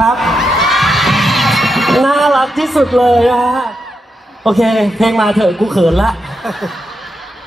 ครับ น่ารักที่สุดเลยนะฮะ โอเค เพลงมาเถอะกูเขินละ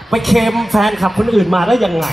ไปเคมแฟนขับคนอื่นมาได้ยังไง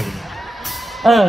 เออ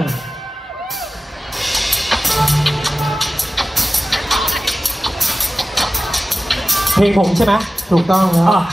เพลงผมใช่ไหมถูกต้องครับ อะ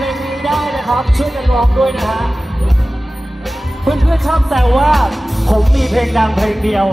เพลงนี้ได้นะครับ ช่วยกันร้องด้วยนะฮะ เพื่อนๆชอบแซวว่า ผมมีเพลงดังเพลงเดียว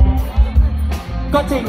ก็จริง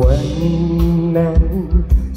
วันนั้น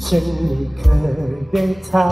ฉันไม่เคยได้ถา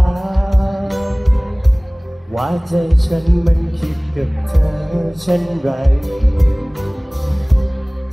มว่าใจฉันมันคิดกับเธอเช่นไร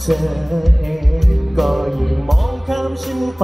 ธอเองก็ยังมองข้ามฉันไป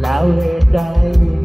แล้วเหตุใด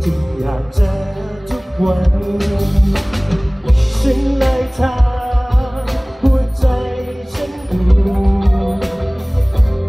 จึงอยากเจอทุกวันฉันเลยถามหัวใจฉันดู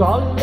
ก่อน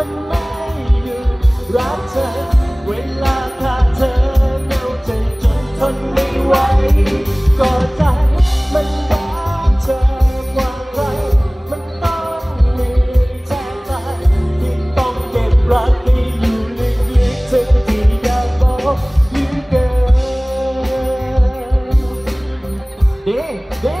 ดีดี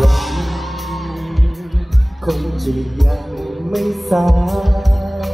วันคงจะยังไม่สาย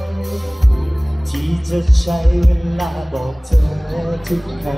ที่จะใช้เวลาบอกเธอทุกคำ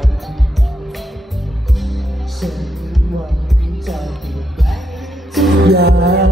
ฉันหวังจะเปลี่ยนแปลงทุกอย่าง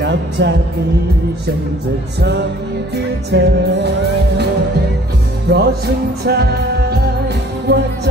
นับจากนี้ฉันจะทำเพื่อเธอ เพราะฉันทายว่าใจ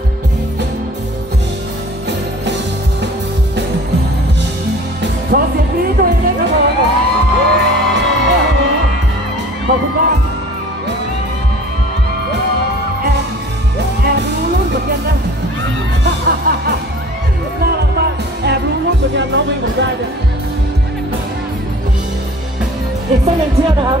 อีกสักหนึ่งเที่ยวนะครับ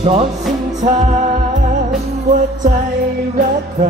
เพราะฉันถามว่าใจรักใคร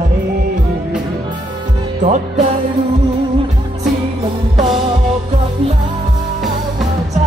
ก็ได้รู้ที่มันตอบกลับมาว่าใจ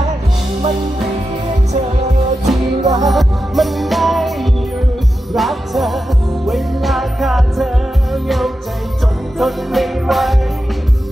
มันเรียกเธอที่รักมันได้อยู่รักเธอ เวลาขาดเธอเหงาใจจนทนไม่ไหว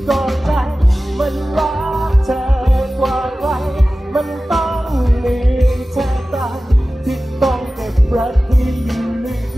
ก็ใจมันรักเธอ มันต้องเหนื่อยแทบตายที่ต้องเก็บรักที่อยู่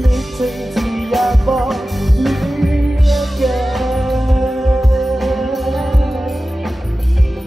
ลึกๆถึงที่อยากบอกเหลือเกิ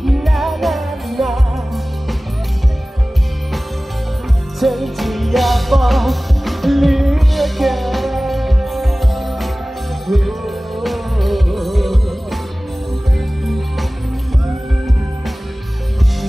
นนานานาถึงที่อยากบอกเหลือเกิน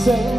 ฉันที่อ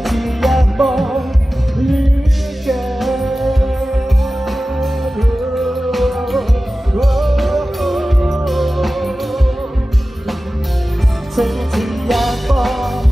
ฉันที่อยากบอก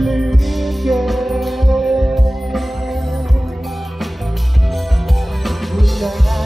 เหลือเกินนานา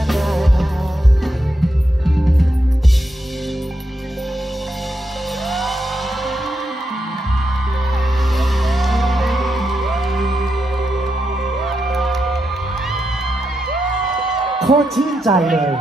โคตรชื่นใจเลย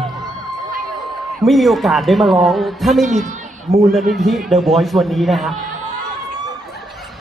ไม่มีโอกาสได้มาร้อง ถ้าไม่มี มูลนิธิ The Voice วันนี้นะฮะ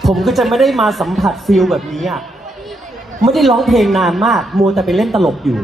ผมก็จะไม่ได้มาสัมผัสฟิลแบบนี้อะไม่ได้ร้องเพลงนานมาก มัวแต่ไปเล่นตลกอยู่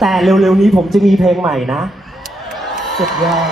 แต่เร็วๆนี้ผมจะมีเพลงใหม่นะสุดยอด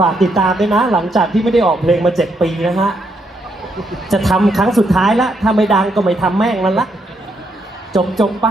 ฝากติดตามด้วยนะ หลังจากที่ไม่ได้ออกเพลงมาเจ็ดปีนะฮะ จะทำครั้งสุดท้ายละถ้าไม่ดังก็ไม่ทำแม่งมันละจบจบๆไป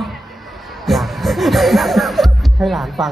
ให้หลานฟัง